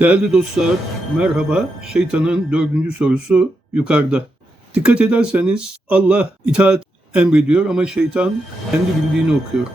Değerli dostlar, merhaba. Şeytanın dördüncü sorusu yukarıda. Dikkat ederseniz Allah itaat emrediyor ama şeytan kendi bildiğini okuyor.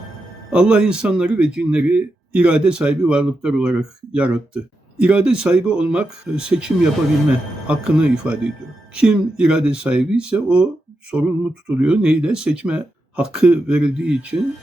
Allah insanları ve cinleri irade sahibi varlıklar olarak yarattı. İrade sahibi olmak seçim yapabilme hakkını ifade ediyor. Kim irade sahibi ise o sorumlu tutuluyor. Neyle? Seçme hakkı verildiği için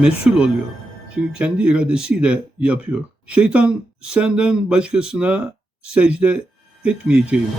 mesul oluyor. Çünkü kendi iradesiyle yapıyor. Şeytan senden başkasına secde etmeyeceğim.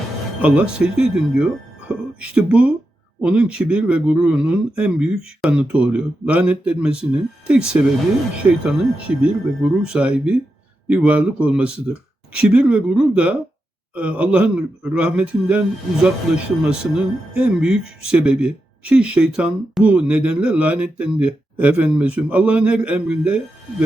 Allah secde edin diyor. İşte bu onun kibir ve gururunun en büyük kanıtı oluyor. Lanetlenmesinin tek sebebi şeytanın kibir ve gurur sahibi bir varlık olmasıdır. Kibir ve gurur da e, Allah'ın rahmetinden uzaklaşılmasının en büyük sebebi. Ki şeytan bu nedenle lanetlendi. Söyleyeyim. Allah'ın her emrinde ve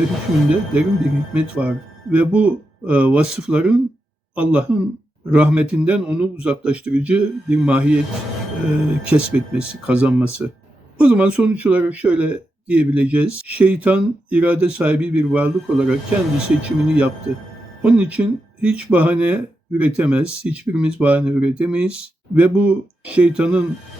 hükmünde derin bir hikmet var. Ve bu e, vasıfların Allah'ın rahmetinden onu uzaklaştırıcı bir mahiyet e, kesbetmesi, kazanması. O zaman sonuç olarak şöyle diyebileceğiz. Şeytan irade sahibi bir varlık olarak kendi seçimini yaptı. Onun için hiç bahane üretemez, hiçbirimiz bahane üretemeyiz ve bu şeytanın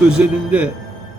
özelinde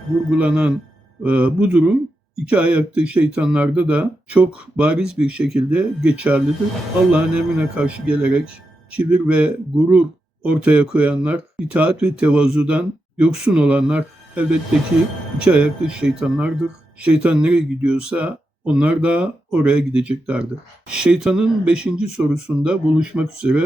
vurgulanan e, bu durum iki ayaklı şeytanlarda da çok bariz bir şekilde geçerlidir. Allah'ın emrine karşı gelerek kibir ve gurur ortaya koyanlar, itaat ve tevazudan yoksun olanlar elbette ki iki ayaklı şeytanlardır. Şeytan nereye gidiyorsa onlar da oraya gideceklerdir. Şeytanın beşinci sorusunda buluşmak üzere,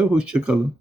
hoşçakalın.